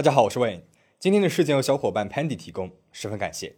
大家好，我是 Wayne。今天的事件由小伙伴 Pandy 提供，十分感谢。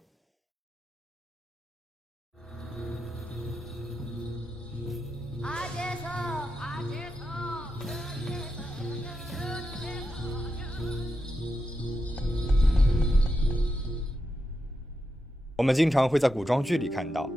我们经常会在古装剧里看到，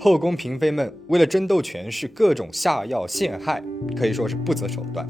后宫嫔妃们为了争斗权势，各种下药陷害，可以说是不择手段。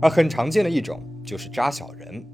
而很常见的一种就是扎小人，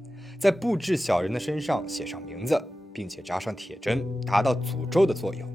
在布置小人的身上写上名字，并且扎上铁针，达到诅咒的作用。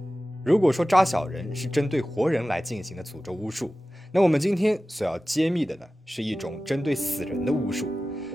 如果说扎小人是针对活人来进行的诅咒巫术，那我们今天所要揭秘的呢，是一种针对死人的巫术，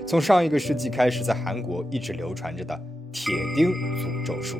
从上一个世纪开始，在韩国一直流传着的铁钉诅咒术。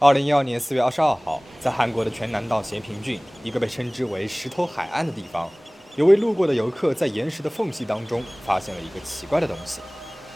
二零一二年四月二十二号，在韩国的全南道咸平郡一个被称之为“石头海岸”的地方，有位路过的游客在岩石的缝隙当中发现了一个奇怪的东西。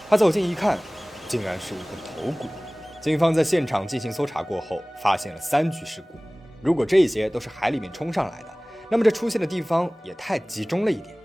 他走近一看，竟然是一个头骨。警方在现场进行搜查过后，发现了三具尸骨。如果这些都是海里面冲上来的，那么这出现的地方也太集中了一点。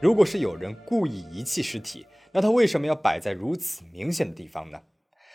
如果是有人故意遗弃尸体，那他为什么要摆在如此明显的地方呢？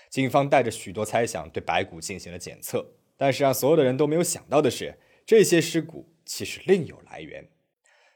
警方带着许多猜想对白骨进行了检测，但是让所有的人都没有想到的是，这些尸骨其实另有来源。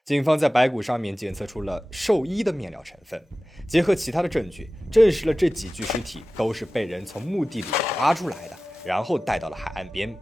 警方在白骨上面检测出了寿衣的面料成分，结合其他的证据，证实了这几具尸体都是被人从墓地里挖出来的，然后带到了海岸边。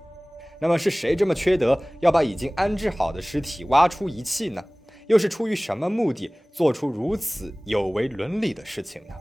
那么是谁这么缺德，要把已经安置好的尸体挖出遗弃呢？又是出于什么目的，做出如此有违伦理的事情呢？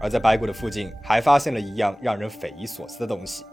而在白骨的附近，还发现了一样让人匪夷所思的东西：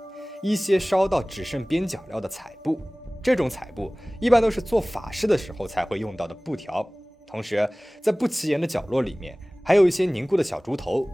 一些烧到只剩边角料的彩布。这种彩布一般都是做法事的时候才会用到的布条。同时，在不起眼的角落里面，还有一些凝固的小猪头。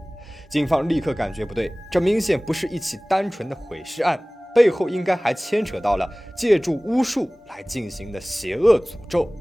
警方立刻感觉不对，这明显不是一起单纯的毁尸案，背后应该还牵扯到了借助巫术来进行的邪恶诅咒。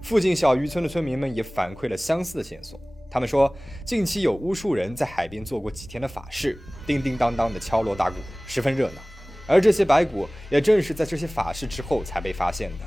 附近小渔村的村民们也反馈了相似的线索。他们说，近期有巫术人在海边做过几天的法事，叮叮当当的敲锣打鼓，十分热闹。而这些白骨也正是在这些法事之后才被发现的。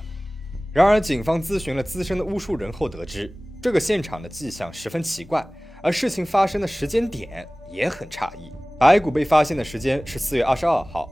然而，警方咨询了资深的巫术人后得知，这个现场的迹象十分奇怪，而事情发生的时间点也很诧异。白骨被发现的时间是四月二十二号，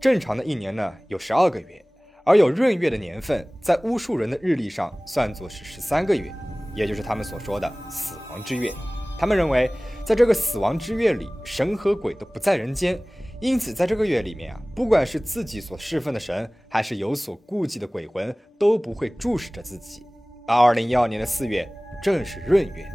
正常的一年呢有十二个月，而有闰月的年份在巫术人的日历上算作是十三个月。也就是他们所说的死亡之月，他们认为，在这个死亡之月里，神和鬼都不在人间，因此在这个月里面啊，不管是自己所侍奉的神，还是有所顾忌的鬼魂，都不会注视着自己。而二零一二年的四月正是闰月，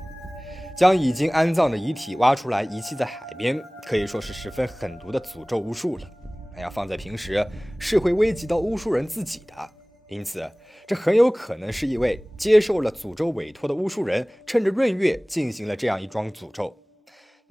将已经安葬的遗体挖出来遗弃在海边，可以说是十分狠毒的诅咒巫术了。那要放在平时，是会危及到巫术人自己的，因此。这很有可能是一位接受了诅咒委托的巫术人，趁着闰月进行了这样一桩诅咒。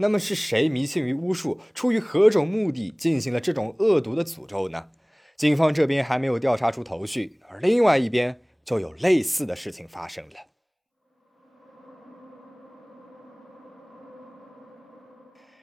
那么是谁迷信于巫术，出于何种目的进行了这种恶毒的诅咒呢？警方这边还没有调查出头绪，而另外一边就有类似的事情发生了。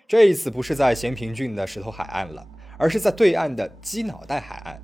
这一次不是在咸平郡的石头海岸了，而是在对岸的鸡脑袋海岸。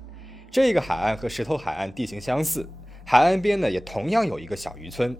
这个海岸和石头海岸地形相似。海岸边呢，也同样有一个小渔村。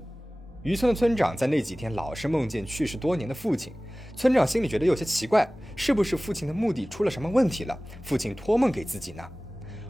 渔村的村长在那几天老是梦见去世多年的父亲。村长心里觉得有些奇怪，是不是父亲的墓地出了什么问题了？父亲托梦给自己呢？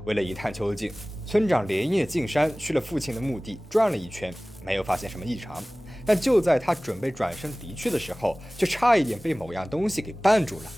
为了一探究竟，村长连夜进山去了父亲的墓地，转了一圈，没有发现什么异常。但就在他准备转身离去的时候，就差一点被某样东西给绊住了。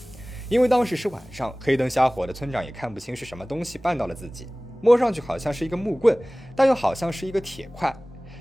因为当时是晚上，黑灯瞎火的，村长也看不清是什么东西绊到了自己。摸上去好像是一个木棍，但又好像是一个铁块。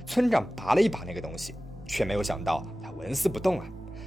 村长拔了一把那个东西，却没有想到它纹丝不动啊！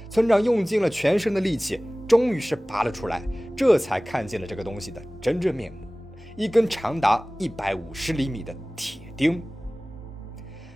村长用尽了全身的力气，终于是拔了出来，这才看见了这个东西的真正面目：一根长达一百五十厘米的铁钉。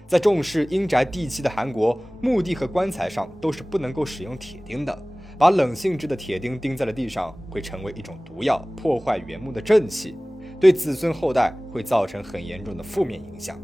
在重视阴宅地气的韩国，墓地和棺材上都是不能够使用铁钉的。把冷性质的铁钉钉在了地上，会成为一种毒药，破坏原木的正气。对子孙后代会造成很严重的负面影响。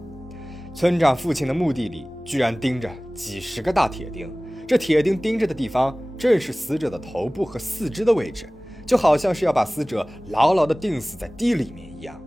村长父亲的墓地里居然钉着几十个大铁钉，这铁钉钉着的地方正是死者的头部和四肢的位置，就好像是要把死者牢牢地钉死在地里面一样。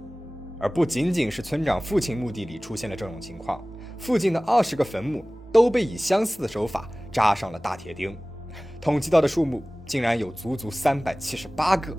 而不仅仅是村长父亲墓地里出现了这种情况，附近的二十个坟墓都被以相似的手法扎上了大铁钉，统计到的数目竟然有足足三百七十八个，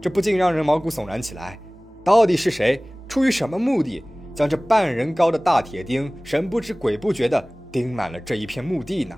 这不禁让人毛骨悚然起来。到底是谁出于什么目的，将这半人高的大铁钉神不知鬼不觉地钉满了这一片墓地呢？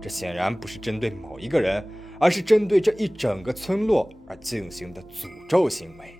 这显然不是针对某一个人，而是针对这一整个村落而进行的诅咒行为。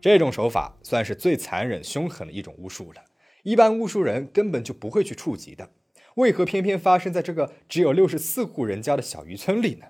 这种手法算是最残忍凶狠的一种巫术了，一般巫术人根本就不会去触及的。为何偏偏发生在这个只有六十四户人家的小渔村里呢？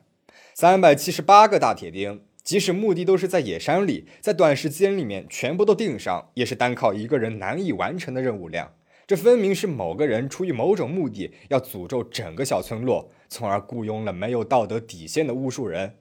三百七十八个大铁钉，即使目的都是在野山里，在短时间里面全部都钉上，也是单靠一个人难以完成的任务量。这分明是某个人出于某种目的，要诅咒整个小村落，从而雇佣了没有道德底线的巫术人。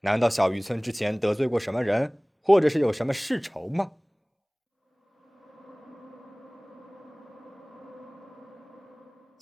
难道小渔村之前得罪过什么人，或者是有什么世仇吗？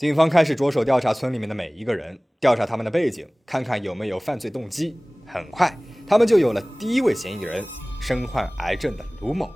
警方开始着手调查村里面的每一个人，调查他们的背景，看看有没有犯罪动机。很快，他们就有了第一位嫌疑人——身患癌症的卢某。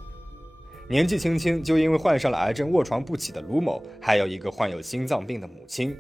年纪轻轻就因为患上了癌症卧床不起的卢某，还有一个患有心脏病的母亲。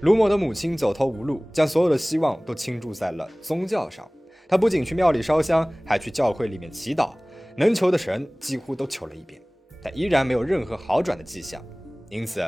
卢某的母亲走投无路，将所有的希望都倾注在了宗教上。他不仅去庙里烧香，还去教会里面祈祷，能求的神几乎都求了一遍，但依然没有任何好转的迹象。因此，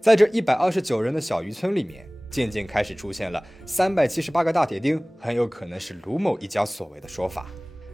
在这一百二十九人的小渔村里面，渐渐开始出现了三百七十八个大铁钉很有可能是卢某一家所为的说法。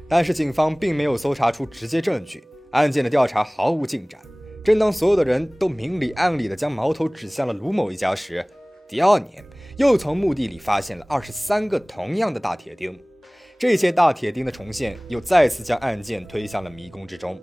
但是警方并没有搜查出直接证据，案件的调查毫无进展。正当所有的人都明里暗里的将矛头指向了卢某一家时，第二年又从墓地里发现了二十三个同样的大铁钉。这些大铁钉的重现，又再次将案件推向了迷宫之中。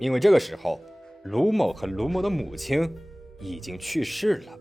因为这个时候，卢某和卢某的母亲。已经去世了。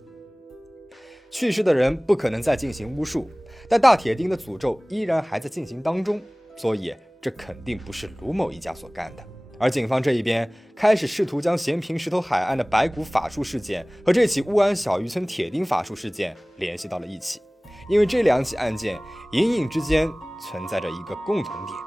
去世的人不可能再进行巫术，但大铁钉的诅咒依然还在进行当中，所以这肯定不是卢某一家所干的。而警方这一边开始试图将咸平石头海岸的白骨法术事件和这起乌安小渔村铁钉法术事件联系到了一起，因为这两起案件隐隐之间存在着一个共同点：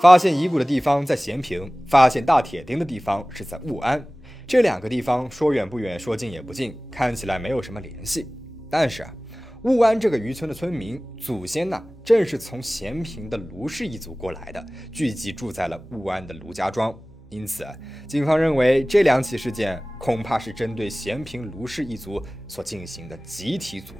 发现遗骨的地方在咸平，发现大铁钉的地方是在雾安。这两个地方说远不远，说近也不近，看起来没有什么联系。但是啊，雾安这个渔村的村民祖先呢，正是从咸平的卢氏一族过来的，聚集住在了雾安的卢家庄。因此，警方认为这两起事件恐怕是针对咸平卢氏一族所进行的集体诅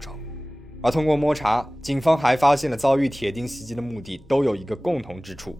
咒。而通过摸查，警方还发现了遭遇铁钉袭击的墓地都有一个共同之处，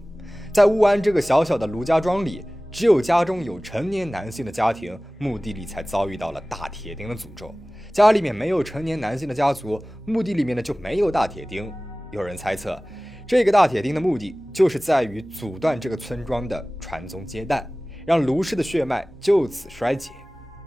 在雾安这个小小的卢家庄里。只有家中有成年男性的家庭，墓地里才遭遇到了大铁钉的诅咒。家里面没有成年男性的家族，墓地里面呢就没有大铁钉。有人猜测，这个大铁钉的目的就是在于阻断这个村庄的传宗接代，让卢氏的血脉就此衰竭。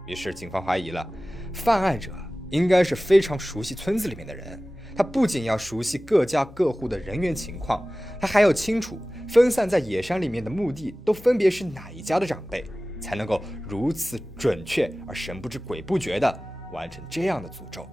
于是警方怀疑了，犯案者应该是非常熟悉村子里面的人。他不仅要熟悉各家各户的人员情况，他还要清楚。分散在野山里面的墓地都分别是哪一家的长辈，才能够如此准确而神不知鬼不觉地完成这样的诅咒？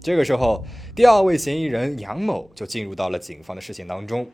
这个时候，第二位嫌疑人杨某就进入到了警方的视线当中。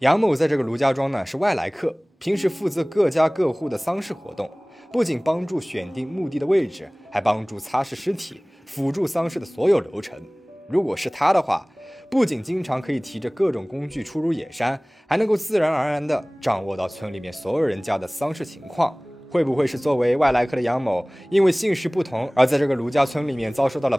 杨某在这个卢家庄呢是外来客，平时负责各家各户的丧事活动，不仅帮助选定墓地的位置，还帮助擦拭尸体，辅助丧事的所有流程。如果是他的话，不仅经常可以提着各种工具出入野山，还能够自然而然地掌握到村里面所有人家的丧事情况。会不会是作为外来客的杨某，因为姓氏不同，而在这个卢家村里面遭受到了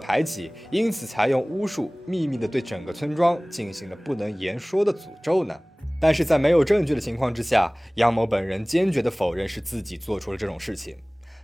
排挤，因此才用巫术秘密地对整个村庄进行了不能言说的诅咒呢？但是在没有证据的情况之下，杨某本人坚决地否认是自己做出了这种事情。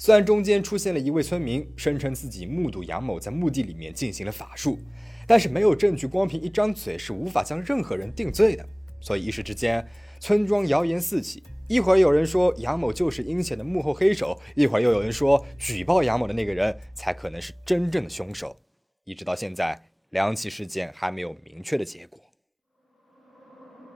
虽然中间出现了一位村民声称自己目睹杨某在墓地里面进行了法术。但是没有证据，光凭一张嘴是无法将任何人定罪的。所以一时之间，村庄谣言四起。一会儿有人说杨某就是阴险的幕后黑手，一会儿又有人说举报杨某的那个人才可能是真正的凶手。一直到现在，两起事件还没有明确的结果。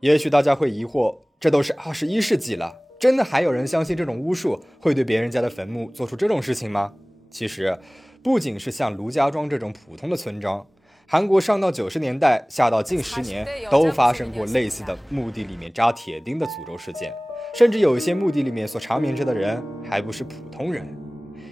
也许大家会疑惑，这都是二十一世纪了，真的还有人相信这种巫术会对别人家的坟墓做出这种事情吗？其实，不仅是像卢家庄这种普通的村庄，韩国上到九十年代，下到近十年，都发生过类似的墓地里面扎铁钉的诅咒事件。甚至有一些墓地里面所长眠着的人还不是普通人。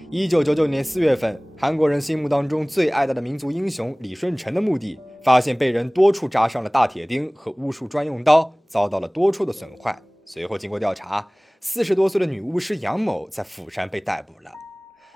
一九九九年四月份，韩国人心目当中最爱戴的民族英雄李舜臣的墓地，发现被人多处扎上了大铁钉和巫术专用刀，遭到了多处的损坏。随后经过调查，四十多岁的女巫师杨某在釜山被逮捕了。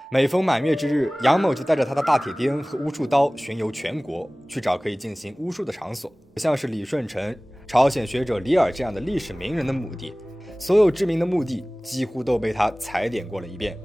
每逢满月之日，杨某就带着他的大铁钉和巫术刀巡游全国，去找可以进行巫术的场所，像是李舜臣、朝鲜学者李尔这样的历史名人的墓地。所有知名的墓地几乎都被他踩点过了一遍，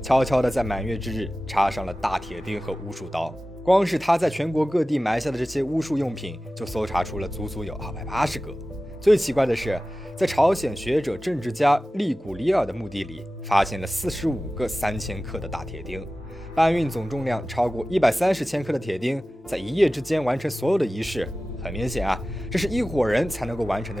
悄悄地在满月之日插上了大铁钉和巫术刀。光是他在全国各地埋下的这些巫术用品，就搜查出了足足有二百八十个。最奇怪的是，在朝鲜学者、政治家利古里尔的墓地里，发现了四十五个三千克的大铁钉，搬运总重量超过一百三十千克的铁钉，在一夜之间完成所有的仪式。很明显啊，这是一伙人才能够完成的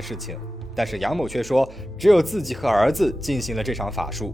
事情。但是杨某却说，只有自己和儿子进行了这场法术。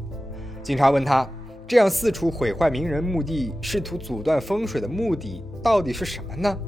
警察问他，这样四处毁坏名人墓地，试图阻断风水的目的到底是什么呢？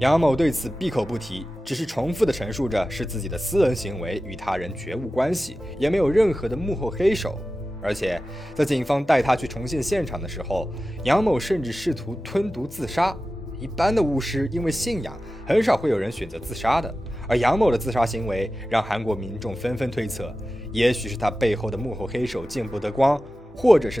杨某对此闭口不提，只是重复的陈述着是自己的私人行为，与他人绝无关系，也没有任何的幕后黑手。而且在警方带他去重现现场的时候，杨某甚至试图吞毒自杀。一般的巫师因为信仰，很少会有人选择自杀的。而杨某的自杀行为让韩国民众纷纷推测，也许是他背后的幕后黑手见不得光，或者是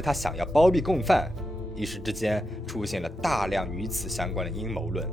他想要包庇共犯。一时之间出现了大量与此相关的阴谋论。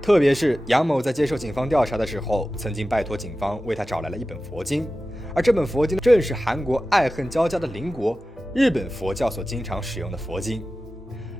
特别是杨某在接受警方调查的时候，曾经拜托警方为他找来了一本佛经，而这本佛经正是韩国爱恨交加的邻国日本佛教所经常使用的佛经。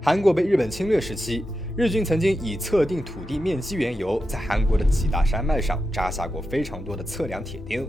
韩国被日本侵略时期。日军曾经以测定土地面积缘由，在韩国的几大山脉上扎下过非常多的测量铁钉。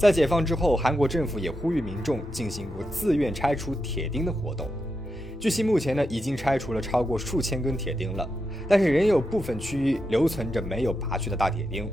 在解放之后，韩国政府也呼吁民众进行过自愿拆除铁钉的活动。据悉，目前呢已经拆除了超过数千根铁钉了，但是仍有部分区域留存着没有拔去的大铁钉。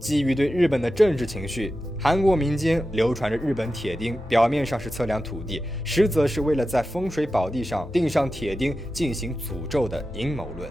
基于对日本的政治情绪，韩国民间流传着日本铁钉表面上是测量土地，实则是为了在风水宝地上钉上铁钉进行诅咒的阴谋论。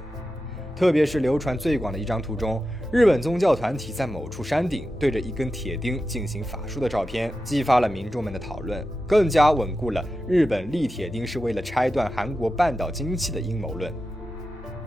特别是流传最广的一张图中，日本宗教团体在某处山顶对着一根铁钉进行法术的照片，激发了民众们的讨论，更加稳固了日本立铁钉是为了拆断韩国半岛经济的阴谋论。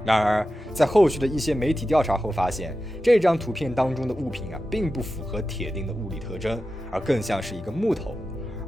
然而，在后续的一些媒体调查后发现，这张图片当中的物品啊，并不符合铁钉的物理特征，而更像是一个木头。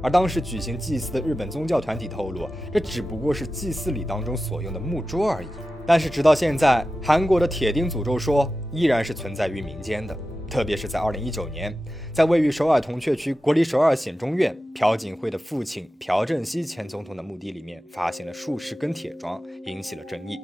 而当时举行祭祀的日本宗教团体透露，这只不过是祭祀礼当中所用的木桌而已。但是，直到现在，韩国的铁钉诅咒说依然是存在于民间的。特别是在2019年，在位于首尔铜雀区国立首尔显中院朴槿惠的父亲朴正熙前总统的墓地里面，发现了数十根铁桩，引起了争议。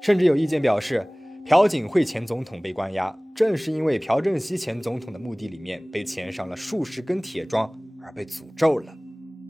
甚至有意见表示，朴槿惠前总统被关押，正是因为朴正熙前总统的墓地里面被嵌上了数十根铁桩而被诅咒了。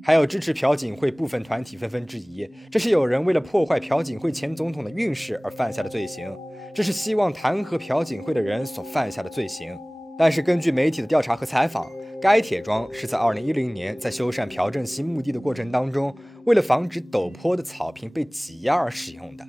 还有支持朴槿惠部分团体纷纷质疑，这是有人为了破坏朴槿惠前总统的运势而犯下的罪行，这是希望弹劾朴槿惠的人所犯下的罪行。但是根据媒体的调查和采访，该铁桩是在2010年在修缮朴正熙墓地的过程当中，为了防止陡坡的草坪被挤压而使用的。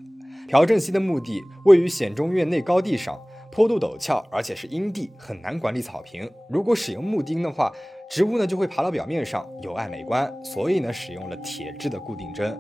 朴正熙的墓地位于显中院内高地上，坡度陡峭，而且是阴地，很难管理草坪。如果使用木钉的话，植物呢就会爬到表面上，有碍美观。所以呢，使用了铁质的固定针。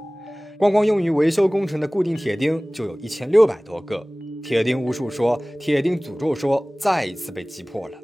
光光用于维修工程的固定铁钉就有一千六百多个。铁钉巫术说，铁钉诅咒说，再一次被击破了。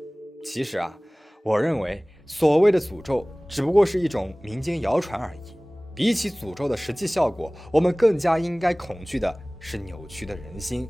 其实啊，我认为所谓的诅咒只不过是一种民间谣传而已。比起诅咒的实际效果，我们更加应该恐惧的。是扭曲的人心，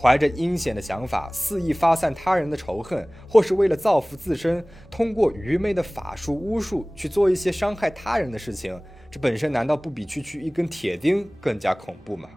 怀着阴险的想法，肆意发散他人的仇恨，或是为了造福自身，通过愚昧的法术巫术去做一些伤害他人的事情，这本身难道不比区区一根铁钉更加恐怖吗？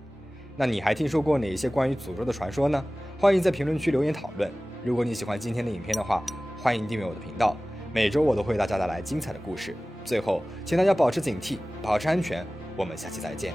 那你还听说过哪些关于诅咒的传说呢？欢迎在评论区留言讨论。如果你喜欢今天的影片的话，欢迎订阅我的频道，每周我都会为大家带来精彩的故事。最后，请大家保持警惕，保持安全。我们下期再见。